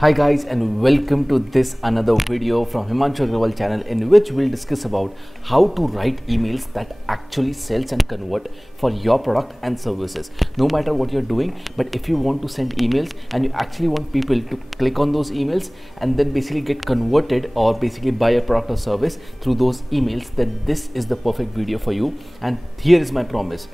Hi guys and welcome to this another video from Himanshu Agrawal channel in which we'll discuss about how to write emails that actually sells and convert for your product and services. No matter what you're doing, but if you want to send emails and you actually want people to click on those emails and then basically get converted or basically buy a product or service through those emails, then this is the perfect video for you. And here is my promise.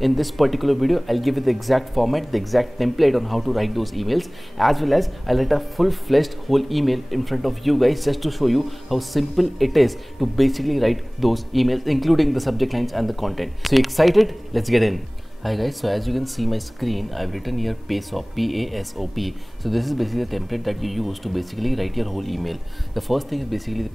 In this particular video, I'll give you the exact format, the exact template on how to write those emails, as well as I'll write a full full-fledged whole email in front of you guys just to show you how simple it is to basically write those emails including the subject lines and the content so excited let's get in. Hi guys so as you can see my screen i've written here pasop p-a-s-o-p so this is basically the template that you use to basically write your whole email. The first thing is basically the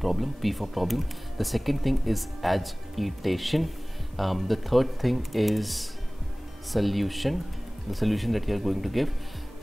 problem p for problem. The second thing is agitation. Um, the third thing is solution the solution that you are going to give.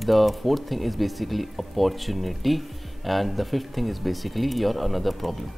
The fourth thing is basically opportunity. And the fifth thing is basically your another problem.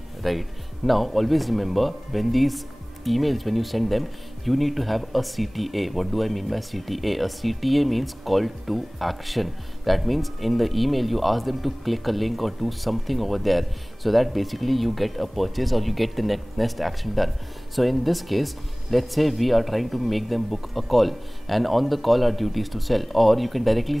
Right. Now always remember when these emails when you send them you need to have a CTA. What do I mean by CTA? A CTA means call to action. That means in the email you ask them to click a link or do something over there so that basically you get a purchase or you get the next next action done. So in this case, let's say we are trying to make them book a call and on the call our duty is to sell or you can directly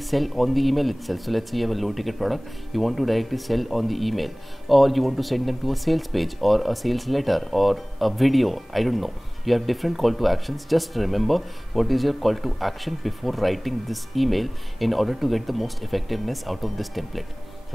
sell on the email itself. So let's say you have a low ticket product, you want to directly sell on the email or you want to send them to a sales page or a sales letter or a video. I don't know you have different call to actions. Just remember what is your call to action before writing this email in order to get the most effectiveness out of this template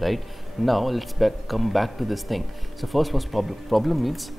right? Now let's back, come back to this thing. So first was problem. Problem means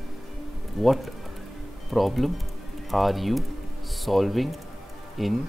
what problem are you solving in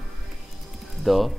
the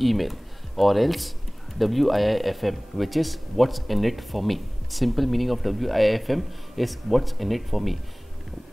email? Or else WIIFM which is what's in it for me. Simple meaning of WIIFM is what's in it for me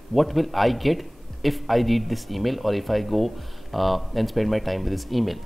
what will I get if I read this email or if I go uh, and spend my time with this email?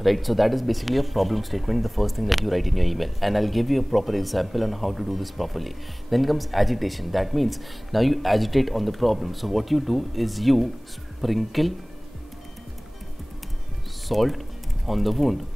Right? So that is basically a problem statement the first thing that you write in your email. And i'll give you a proper example on how to do this properly. Then comes agitation. That means now you agitate on the problem. So what you do is you sprinkle salt on the wound.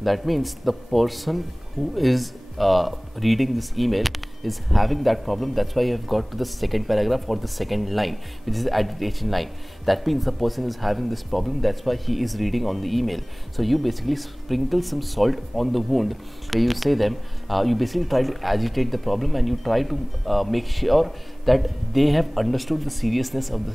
That means the person who is uh, reading this email is having that problem that's why you have got to the second paragraph or the second line which is the agitation line. That means the person is having this problem that's why he is reading on the email. So you basically sprinkle some salt on the wound where you say them uh, you basically try to agitate the problem and you try to uh, make sure that they have understood the seriousness of the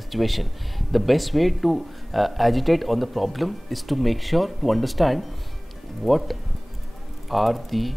situation. The best way to uh, agitate on the problem is to make sure to understand what are the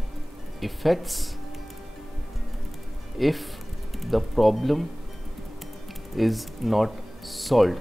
effects if the problem is not solved.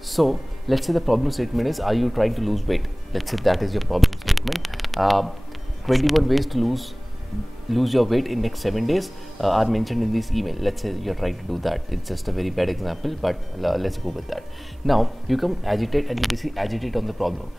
So let's say the problem statement is are you trying to lose weight? Let's say that is your problem statement. Uh, 21 ways to lose lose your weight in next seven days uh, are mentioned in this email. Let's say you're trying to do that. It's just a very bad example but uh, let's go with that. Now you come agitate and you basically agitate on the problem.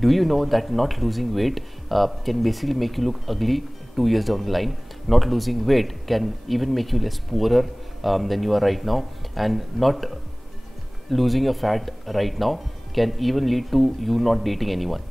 Do you know that not losing weight uh, can basically make you look ugly two years down the line not losing weight can even make you less poorer um, than you are right now. And not losing your fat right now can even lead to you not dating anyone.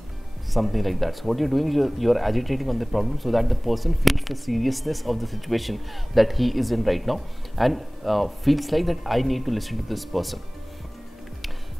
Something like that. So what you're doing is you're, you're agitating on the problem so that the person feels the seriousness of the situation that he is in right now and uh, feels like that i need to listen to this person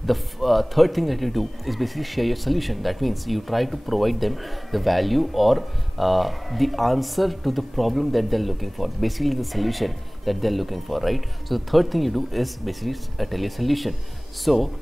the uh, third thing that you do is basically share your solution. That means you try to provide them the value or uh, the answer to the problem that they're looking for. Basically the solution that they're looking for right? So the third thing you do is basically uh, tell a solution. So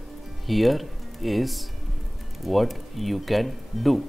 here is what you can do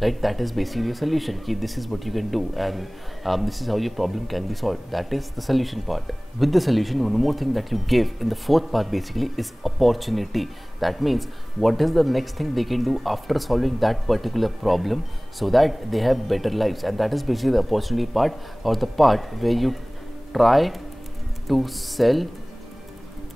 right? That is basically a solution. Key, this is what you can do and um, this is how your problem can be solved. That is the solution part. With the solution one more thing that you give in the fourth part basically is opportunity. That means what is the next thing they can do after solving that particular problem so that they have better lives? And that is basically the opportunity part or the part where you try to sell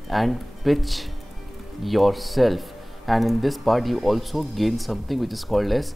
and pitch yourself. And in this part you also gain something which is called as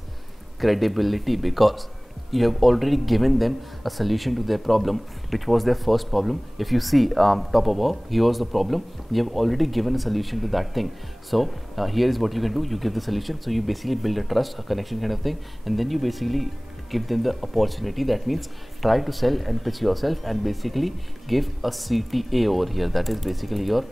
credibility because you have already given them a solution to their problem which was their first problem. If you see um, top above here was the problem. You have already given a solution to that thing. So uh, here is what you can do. You give the solution. So you basically build a trust a connection kind of thing and then you basically give them the opportunity. That means try to sell and pitch yourself and basically give a cta over here. That is basically your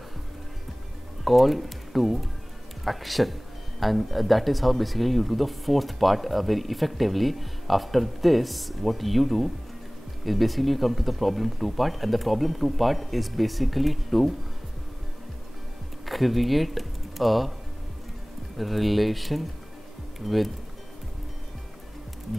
call to action and uh, that is how basically you do the fourth part uh, very effectively. After this what you do is basically you come to the problem 2 part. And the problem 2 part is basically to create a relation with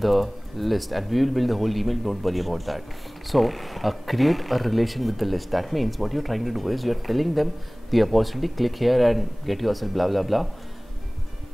the list. And we will build the whole email don't worry about that. So uh, create a relation with the list. That means what you're trying to do is you're telling them the opportunity click here and get yourself blah blah blah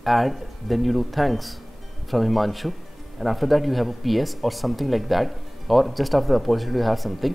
and then you do thanks from Himanshu. And after that you have a PS or something like that. Or just after the opportunity you have something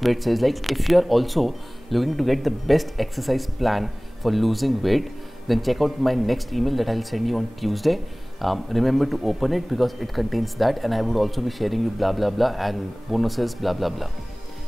where it says like if you are also looking to get the best exercise plan for losing weight then check out my next email that I'll send you on Tuesday. Um, remember to open it because it contains that and I would also be sharing you blah blah blah and bonuses blah blah blah.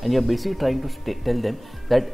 And you're basically trying to tell them that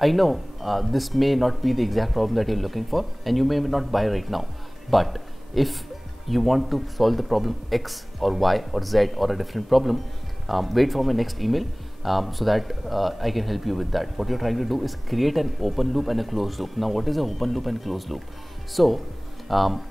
I know uh, this may not be the exact problem that you're looking for and you may not buy right now. But if you want to solve the problem X or Y or Z or a different problem um, wait for my next email um, so that uh, I can help you with that. What you're trying to do is create an open loop and a closed loop. Now what is an open loop and closed loop? So um,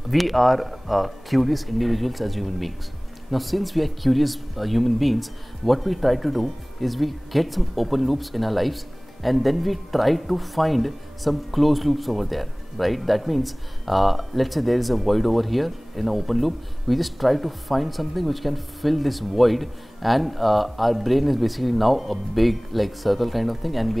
we are uh, curious individuals as human beings. Now since we are curious uh, human beings what we try to do is we get some open loops in our lives and then we try to find some closed loops over there right? That means uh, let's say there is a void over here in an open loop. We just try to find something which can fill this void and uh, our brain is basically now a big like circle kind of thing and we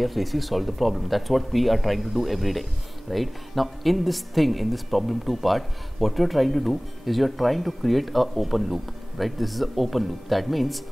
have basically solved the problem. That's what we are trying to do every day right? Now in this thing in this problem two part what you're trying to do is you're trying to create a open loop right? This is an open loop. That means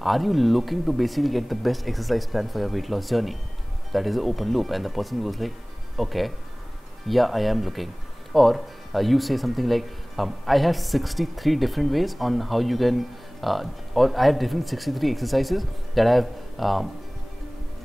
are you looking to basically get the best exercise plan for your weight loss journey that is an open loop and the person goes like okay yeah i am looking. Or uh, you say something like um, i have 63 different ways on how you can uh, or i have different 63 exercises that i have um,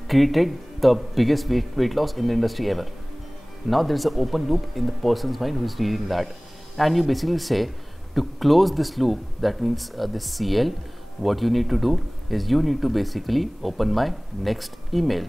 created the biggest weight, weight loss in the industry ever. Now there is an open loop in the person's mind who is reading that and you basically say to close this loop that means uh, this cl what you need to do is you need to basically open my next email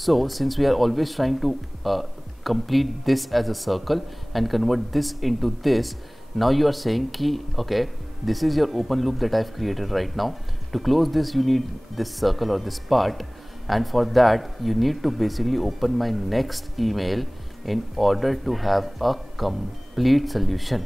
so since we are always trying to uh, complete this as a circle and convert this into this now you are saying key okay this is your open loop that I've created right now. To close this you need this circle or this part. And for that you need to basically open my next email in order to have a complete solution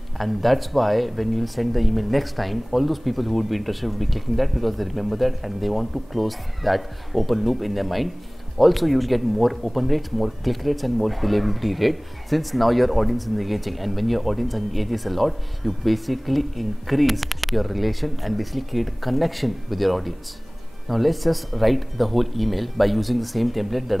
and that's why when you'll send the email next time all those people who would be interested would be clicking that because they remember that and they want to close that open loop in their mind. Also you will get more open rates more click rates and more believability rate. Since now your audience is engaging and when your audience engages a lot you basically increase your relation and basically create connection with your audience now let's just write the whole email by using the same template that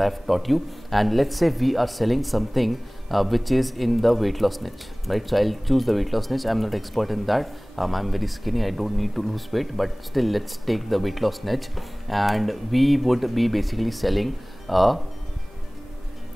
I've taught you. And let's say we are selling something uh, which is in the weight loss niche right? So I'll choose the weight loss niche. I'm not expert in that. Um, I'm very skinny. I don't need to lose weight. But still let's take the weight loss niche. And we would be basically selling a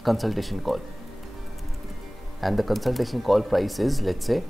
consultation call. And the consultation call price is let's say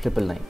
triple nine.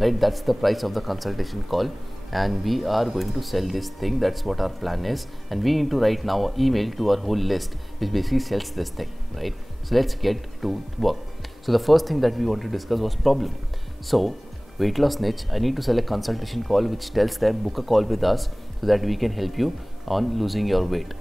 Right? That's the price of the consultation call and we are going to sell this thing. That's what our plan is. And we need to write now an email to our whole list which basically sells this thing right? So let's get to work. So the first thing that we want to discuss was problem. So weight loss niche i need to sell a consultation call which tells them book a call with us so that we can help you on losing your weight.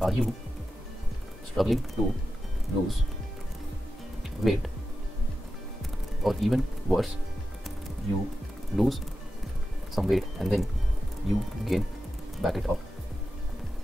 Are you struggling to lose weight? Or even worse you lose some weight and then you gain back it up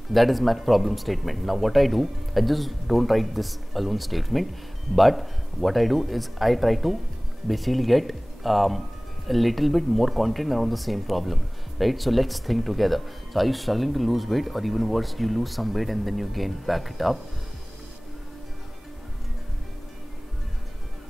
that is my problem statement. Now what i do i just don't write this alone statement but what i do is i try to basically get um, a little bit more content around the same problem right? So let's think together. So are you struggling to lose weight or even worse you lose some weight and then you gain back it up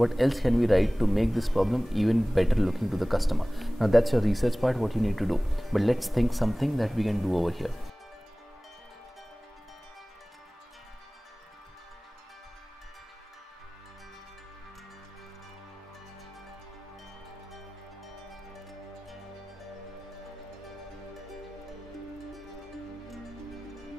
what else can we write to make this problem even better looking to the customer? Now that's your research part what you need to do. But let's think something that we can do over here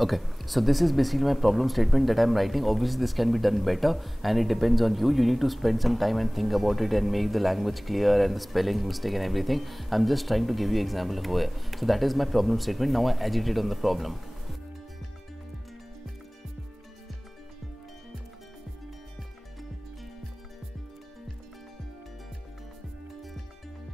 okay. So this is basically my problem statement that i'm writing. Obviously this can be done better and it depends on you. You need to spend some time and think about it and make the language clear and the spelling mistake and everything. I'm just trying to give you example of where. So that is my problem statement. Now i agitate on the problem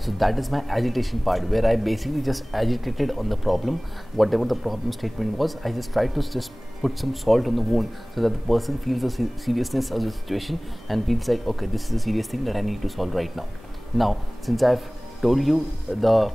so that is my agitation part where i basically just agitated on the problem. Whatever the problem statement was i just tried to just put some salt on the wound so that the person feels the seriousness of the situation and feels like okay this is a serious thing that i need to solve right now. Now since i've told you the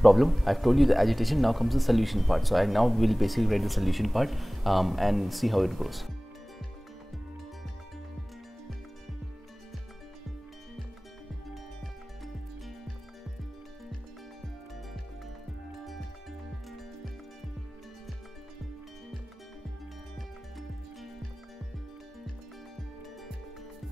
problem i've told you the agitation now comes the solution part. So i now will basically write the solution part um, and see how it goes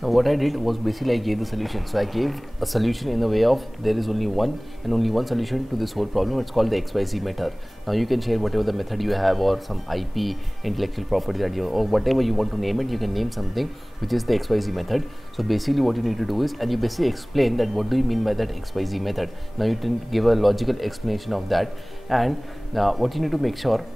now what I did was basically I gave the solution. So I gave a solution in the way of there is only one and only one solution to this whole problem. It's called the XYZ method. Now you can share whatever the method you have or some IP intellectual property that you or whatever you want to name it you can name something which is the XYZ method. So basically what you need to do is and you basically explain that what do you mean by that XYZ method. Now you can give a logical explanation of that. And now what you need to make sure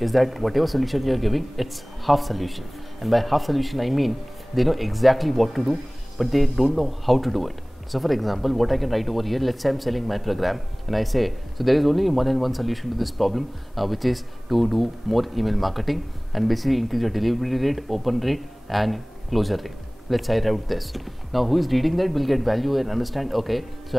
is that whatever solution you are giving it's half solution. And by half solution I mean they know exactly what to do but they don't know how to do it. So for example what i can write over here let's say i'm selling my program and i say so there is only one and one solution to this problem uh, which is to do more email marketing and basically increase your delivery rate open rate and closure rate. Let's say i wrote this. Now who is reading that will get value and understand okay so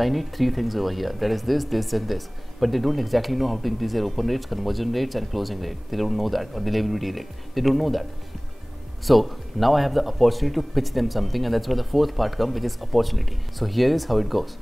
i need three things over here. That is this this and this. But they don't exactly know how to increase their open rates conversion rates and closing rate. They don't know that or delivery rate. They don't know that so now I have the opportunity to pitch them something and that's where the fourth part comes which is opportunity. So here is how it goes.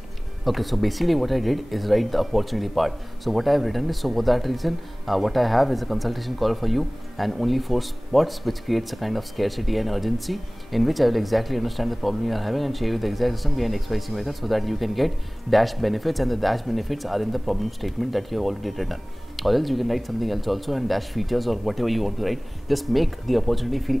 Okay so basically what I did is write the opportunity part. So what I have written is so for that reason uh, what I have is a consultation call for you and only four spots which creates a kind of scarcity and urgency in which I will exactly understand the problem you are having and share you the exact system behind XYZ method so that you can get dash benefits and the dash benefits are in the problem statement that you have already written or else you can write something else also and dash features or whatever you want to write just make the opportunity feel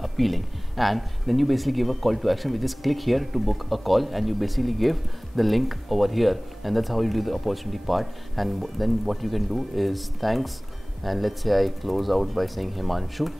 appealing. And then you basically give a call to action. Which is click here to book a call and you basically give the link over here and that's how you do the opportunity part. And then what you can do is thanks and let's say I close out by saying Himanshu.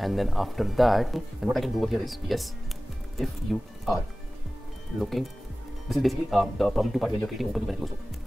And then after that and what I can do over here is yes if you are looking this is basically uh, the problem two part where you're creating open loop and closed loop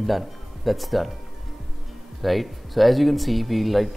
and done. That's done. Right? So as you can see we like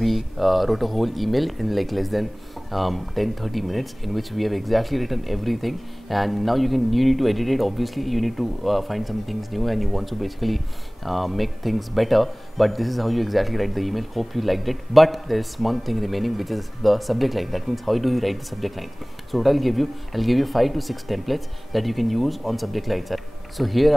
we uh, wrote a whole email in like less than um, 10 30 minutes in which we have exactly written everything. And now you can you need to edit it. Obviously you need to uh, find some things new and you want to basically uh, make things better. But this is how you exactly write the email. Hope you liked it. But there is one thing remaining which is the subject line. That means how do you write the subject line so what i'll give you i'll give you five to six templates that you can use on subject lines so here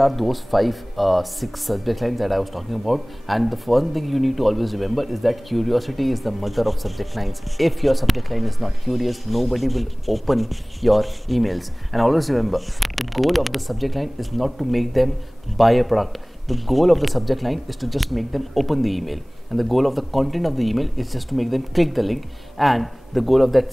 are those five, uh, six subject lines that I was talking about. And the first thing you need to always remember is that curiosity is the mother of subject lines. If your subject line is not curious, nobody will open your emails. And always remember, the goal of the subject line is not to make them buy a product the goal of the subject line is to just make them open the email. And the goal of the content of the email is just to make them click the link. And the goal of that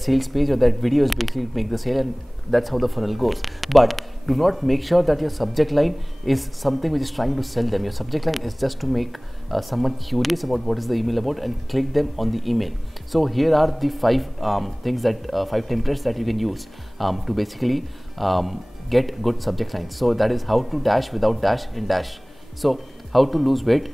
sales page or that video is basically to make the sale and that's how the funnel goes. But do not make sure that your subject line is something which is trying to sell them. Your subject line is just to make uh, someone curious about what is the email about and click them on the email. So here are the five um, things that uh, five templates that you can use um, to basically um, get good subject lines. So that is how to dash without dash in dash so how to lose weight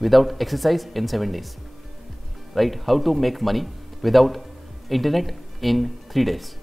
without exercise in 7 days? Right? How to make money without internet in 3 days?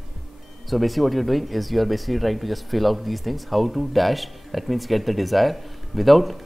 So basically what you're doing is you're basically trying to just fill out these things. How to dash that means get the desire without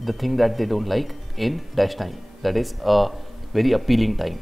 the thing that they don't like in dash time. That is a very appealing time.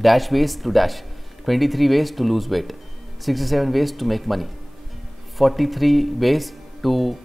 Dash ways to dash. 23 ways to lose weight. 67 ways to make money. 43 ways to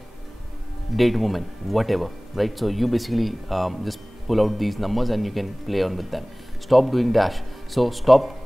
date woman whatever right? So you basically um, just pull out these numbers and you can play on with them. Stop doing dash. So stop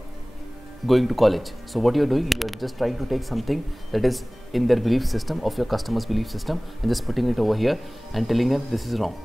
going to college. So what you're doing you're just trying to take something that is in their belief system of your customers belief system and just putting it over here and telling them this is wrong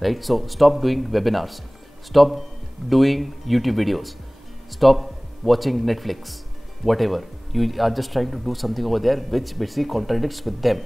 right? So stop doing webinars. Stop doing youtube videos. Stop watching netflix whatever. You are just trying to do something over there which basically contradicts with them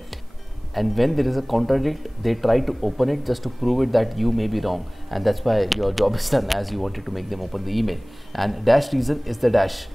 and when there is a contradict they try to open it just to prove it that you may be wrong. And that's why your job is done as you wanted to make them open the email. And dash reason is the dash.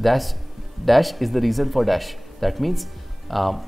Dash dash is the reason for dash. That means um,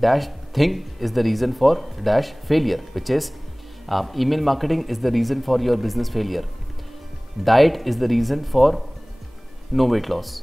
dash thing is the reason for dash failure which is um, email marketing is the reason for your business failure. Diet is the reason for no weight loss.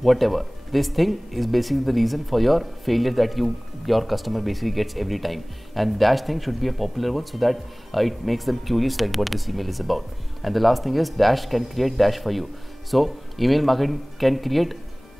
Whatever this thing is basically the reason for your failure that you your customer basically gets every time. And dash thing should be a popular one so that uh, it makes them curious like what this email is about. And the last thing is dash can create dash for you. So email marketing can create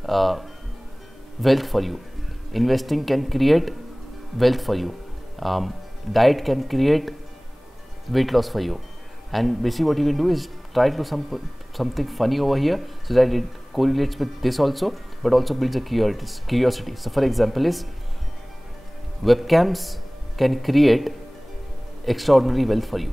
uh, wealth for you. Investing can create wealth for you. Um, diet can create weight loss for you. And basically what you can do is try to some something funny over here so that it correlates with this also but also builds a curiosity. So for example is webcams can create extraordinary wealth for you.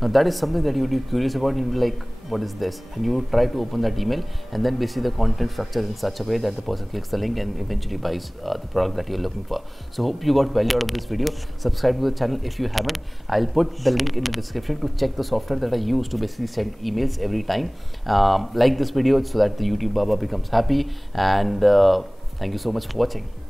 Now that is something that you would be curious about. You would like what is this? And you try to open that email and then basically the content structures in such a way that the person clicks the link and eventually buys uh, the product that you're looking for. So hope you got value out of this video. Subscribe to the channel if you haven't. I'll put the link in the description to check the software that i use to basically send emails every time. Um, like this video so that the youtube baba becomes happy. And uh, thank you so much for watching